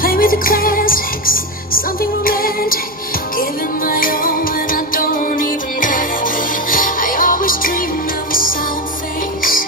Play with the classics, something romantic. Giving my all when I don't even have it. I always dream of a solemn face,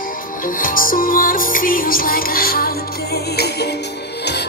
someone who feels like a holiday.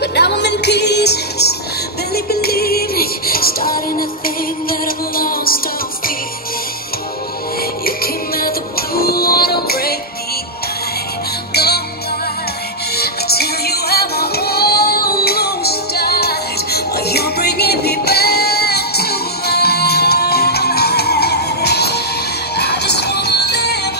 But now I'm in pieces, barely believing, starting to think that I've lost all feeling. You came out the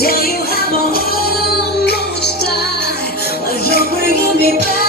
Tell you how my whole almost died. While you're bringing me back.